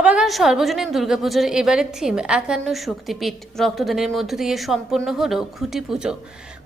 পুয়াবাগান সর্বজনীন দুর্গাপুজোর এবারের থিম একান্ন শক্তিপীঠ। রক্তদানের মধ্য দিয়ে সম্পন্ন হলো খুঁটি পুজো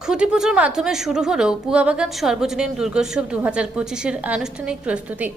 খুঁটি পুজোর মাধ্যমে শুরু হলো পুয়াবাগান সর্বজনীন দুর্গোৎসব দু হাজার পঁচিশের আনুষ্ঠানিক প্রস্তুতি।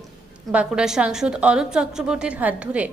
বাঁকুড়া সাংসদ অরূপ চক্রবর্তীর হাত ধরে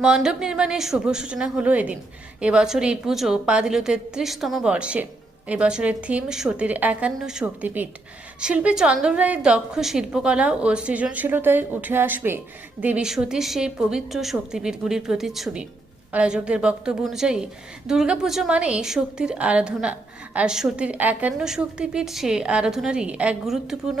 মণ্ডপ নির্মাণের শুভ সূচনা হলো এদিন। এবছর এই পুজো পা দিল তেত্রিশতম বর্ষে। এবছরের থিম সতীর একান্ন শক্তিপীঠ। শিল্পী চন্দন রায়ের দক্ষ শিল্পকলা ও সৃজনশীলতায় উঠে আসবে দেবী সতীর সেই পবিত্র শক্তিপীঠগুলির প্রতিচ্ছবি। আয়োজকদের বক্তব্য অনুযায়ী, দুর্গাপুজো মানেই শক্তির আরাধনা, আর সতীর একান্ন শক্তিপীঠ সে আরাধনারই এক গুরুত্বপূর্ণ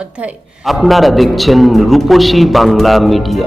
অধ্যায়। আপনারা দেখছেন রূপসী বাংলা মিডিয়া।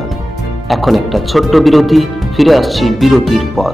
এখন একটা ছোট্ট বিরতি, ফিরে আসছি বিরতির পর।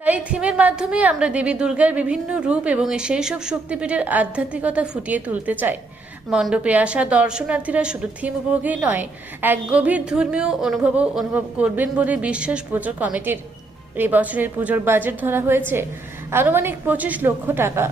তাই থিমের মাধ্যমে আমরা দেবী দুর্গার বিভিন্ন রূপ এবং সেই সব শক্তিপীঠের আধ্যাত্মিকতা ফুটিয়ে তুলতে চাই। মণ্ডপে আসা দর্শনার্থীরা শুধু থিম উপভোগই নয়, এক গভীর ধর্মীয় অনুভবও অনুভব করবেন বলে বিশ্বাস পুজো কমিটির। এই বছরের পুজোর বাজেট ধরা হয়েছে আনুমানিক পঁচিশ লক্ষ টাকা।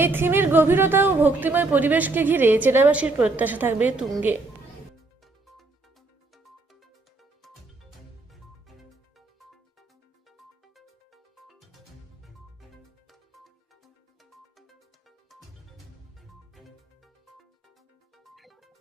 এই থিমের গভীরতা ও ভক্তিময় পরিবেশকে ঘিরে জেলাবাসীর প্রত্যাশা থাকবে তুঙ্গে।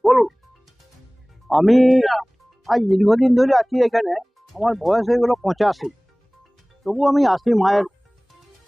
বলুন। আমি আজ দীর্ঘদিন ধরে আছি এখানে। আমার বয়স হয়ে গেলো পঁচাশি। তবু আমি আসি মায়ের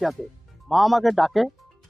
যাতে মা আমাকে ডাকে,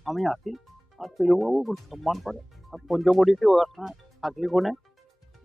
আমি আসি। আর প্রিয়বাবু খুব সম্মান করে। আর পঞ্চবটিতে ওর সঙ্গে থাকি কোণে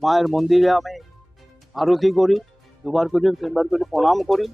মায়ের মন্দিরে আমি আরতি করি, দুবার করে, তিনবার করে প্রণাম করি।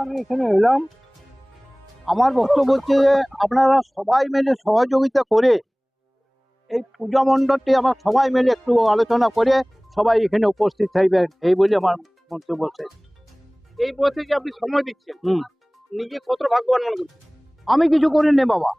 আমি এখানে এলাম। আমার বক্তব্য হচ্ছে যে, আপনারা সবাই মিলে সহযোগিতা করে এই পূজা মণ্ডপটি আমার সবাই মিলে একটু আলোচনা করে সবাই এখানে উপস্থিত থাকবেন। এই বলে আমার মন্তব্য শেষ। এই বয়সে যে আপনি সময় দিচ্ছেন। হুম। নিজে কত ভাগ্যবান মনে করছেন? আমি কিছু করি নে বাবা।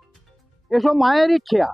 এসব মায়ের ইচ্ছা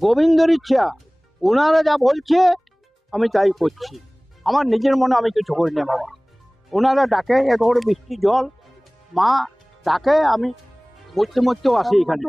গোবিন্দর ইচ্ছা। ওনারা যা বলছে আমি তাই করছি। আমার নিজের মনে আমি কিছু করি নে বাবা। ওনারা ডাকে এত করে বৃষ্টি জল। মা ডাকে আমি মরতে মরতেও আসি এখানে।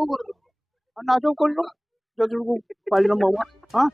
আর নাচও করল। যতটুকু পারলাম বাবা হ্যাঁ?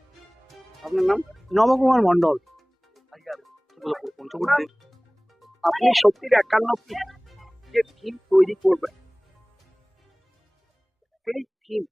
আপনার নাম? নবকুমার মণ্ডল। আপনি সত্যির একান্ন যে থিম তৈরি করবেন, সেই থিম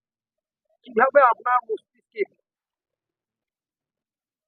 কীভাবে আপনার মস্তিষ্কে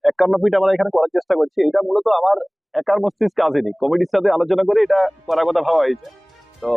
একান্ন ফিট আমরা এখানে করার চেষ্টা করছি। এটা মূলত আমার একার মস্তিষ্কে আসেনি। কমিটির সাথে আলোচনা করে এটা করার কথা ভাবা হয়েছে। তো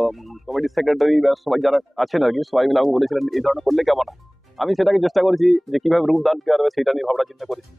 কমিটির সেক্রেটারি বা সবাই যারা আছেন আর কি, সবাই মিলে আমাকে বলেছিলেন, এই ধরনের করলে কেমন হয়? আমি সেটাকে চেষ্টা করেছি যে কীভাবে রূপ দান করা যাবে সেটা নিয়ে ভাবনা চিন্তা করেছি।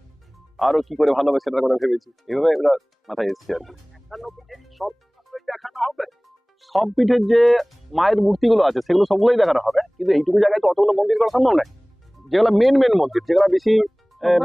আরও কি করে ভালো হবে সেটার কথা ভেবেছি। এইভাবে এটা মাথায় এসেছে আর কি। সব হবে? পিঠের যে মায়ের মূর্তিগুলো আছে সেগুলো সবগুলোই দেখানো হবে। কিন্তু এইটুকু জায়গায় তো অতগুলো মন্দির করা সম্ভব নয়। যেগুলো মেন মেন মন্দির যেগুলো বেশি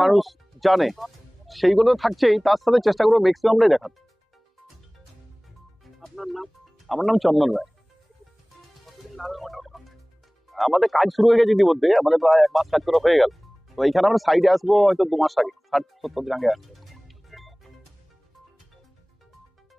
মানুষ জানে সেইগুলো তো থাকছেই। তার সাথে চেষ্টা করব ম্যাক্সিমামটাই দেখানো নাম? আমার নাম চন্দন রায়। আমাদের কাজ শুরু হয়ে গেছে ইতিমধ্যে, আমাদের প্রায় এক মাস কাজ করে হয়ে গেল। তো এইখানে আমরা সাইডে আসব হয়তো দু মাস আগে, ষাট, সত্তর দিন আগে আসব।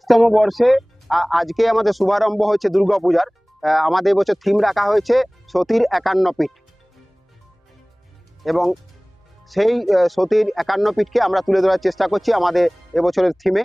তম বর্ষে আজকে আমাদের শুভারম্ভ হয়েছে দুর্গাপূজার। আমাদের এবছর থিম রাখা হয়েছে সতীর একান্ন পীঠ। এবং সেই সতীর একান্ন পীঠকে আমরা তুলে ধরার চেষ্টা করছি আমাদের এবছরের থিমে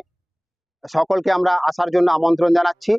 সকলকে আমরা আসার জন্য আমন্ত্রণ জানাচ্ছি।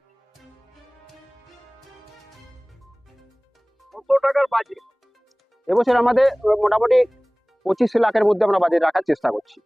টাকার বাজেট এবছর আমাদের মোটামুটি পঁচিশ লাখের মধ্যে আমরা বাজেট রাখার চেষ্টা করছি।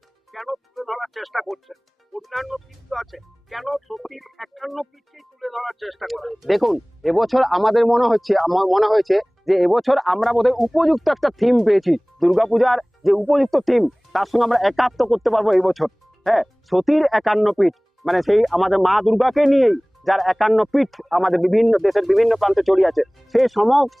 কেন তুলে ধরার চেষ্টা করছেন অন্যান্য তো আছে। কেন সতীর একান্ন পিঠকেই তুলে ধরার চেষ্টা করা দেখুন এবছর আমাদের মনে হচ্ছে আমার মনে হয়েছে যে এবছর আমরা বোধহয় উপযুক্ত একটা থিম পেয়েছি। দুর্গাপূজার যে উপযুক্ত থিম তার সঙ্গে আমরা একাত্ম করতে পারব এবছর। হ্যাঁ সতীর একান্ন পিঠ মানে সেই আমাদের মা দুর্গাকে নিয়েই যার একান্ন পিঠ আমাদের বিভিন্ন দেশের বিভিন্ন প্রান্তে ছড়িয়ে আছে সেই সমস্ত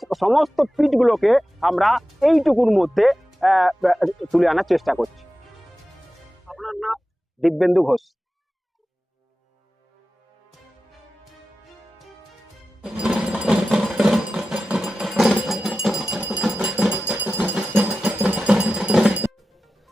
সমস্ত পীঠগুলোকে আমরা এইটুকুর মধ্যে আহ, তুলে আনার চেষ্টা করছি। আপনার নাম? দিব্যেন্দু ঘোষ।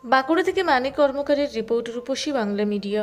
বাঁকুড়া থেকে মানিক কর্মকারের রিপোর্ট রূপসী বাংলা মিডিয়া।